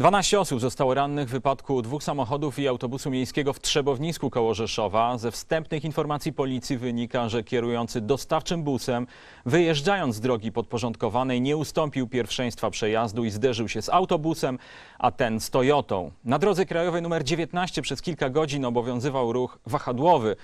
12 osób zostało rannych w wypadku dwóch samochodów i autobusu miejskiego w Trzebownisku koło Rzeszowa. Ze wstępnych informacji policji wynika, że kierujący dostawczym busem, wyjeżdżając z drogi podporządkowanej, nie ustąpił pierwszeństwa przejazdu i zderzył się z autobusem, a ten z Toyotą. Na drodze krajowej nr 19 przez kilka godzin obowiązywał ruch wahadłowy.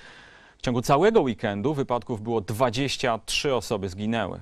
W ciągu całego weekendu wypadków było 23 osoby zginęły.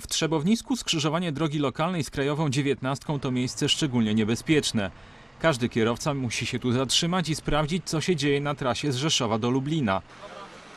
W Trzebownisku skrzyżowanie drogi lokalnej z krajową 19 to miejsce szczególnie niebezpieczne. Każdy kierowca musi się tu zatrzymać i sprawdzić, co się dzieje na trasie z Rzeszowa do Lublina.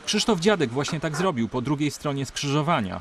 Krzysztof Dziadek właśnie tak zrobił po drugiej stronie skrzyżowania.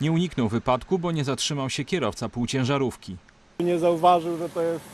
Nie uniknął wypadku, bo nie zatrzymał się kierowca półciężarówki. Nie zauważył, że to jest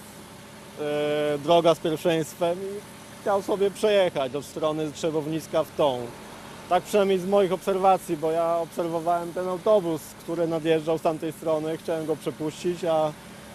e, droga z pierwszeństwem i chciał sobie przejechać od strony Trzebowniska w tą. Tak przynajmniej z moich obserwacji, bo ja obserwowałem ten autobus, który nadjeżdżał z tamtej strony, chciałem go przepuścić, a,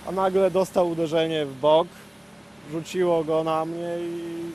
a nagle dostał uderzenie w bok, rzuciło go na mnie i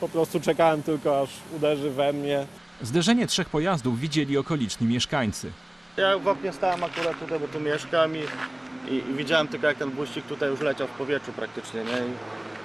po prostu czekałem tylko aż uderzy we mnie. Zderzenie trzech pojazdów widzieli okoliczni mieszkańcy. Ja w oknie stałem akurat tutaj, bo tu mieszkam i, i, i widziałem tylko jak ten buścik tutaj już leciał w powietrzu praktycznie, nie?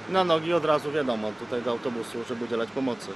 I na nogi od razu wiadomo, tutaj do autobusu, żeby udzielać pomocy.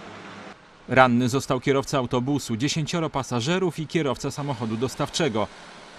Ranny został kierowca autobusu, dziesięcioro pasażerów i kierowca samochodu dostawczego.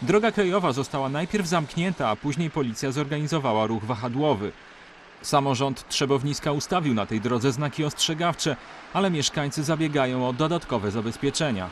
Droga krajowa została najpierw zamknięta, a później policja zorganizowała ruch wahadłowy. Samorząd Trzebowniska ustawił na tej drodze znaki ostrzegawcze, ale mieszkańcy zabiegają o dodatkowe zabezpieczenia.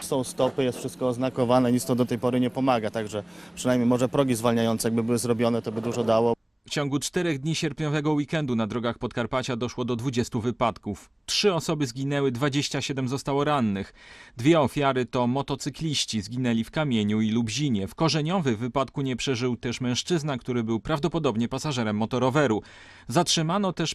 Są stopy, jest wszystko oznakowane, nic to do tej pory nie pomaga, także przynajmniej może progi zwalniające jakby były zrobione, to by dużo dało. W ciągu czterech dni sierpniowego weekendu na drogach Podkarpacia doszło do 20 wypadków. Trzy osoby zginęły, 27 zostało rannych. Dwie ofiary to motocykliści, zginęli w Kamieniu i Lubzinie. W Korzeniowy wypadku nie przeżył też mężczyzna, który był prawdopodobnie pasażerem motoroweru. Zatrzymano też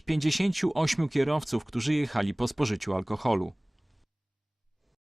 58 kierowców, którzy jechali po spożyciu alkoholu.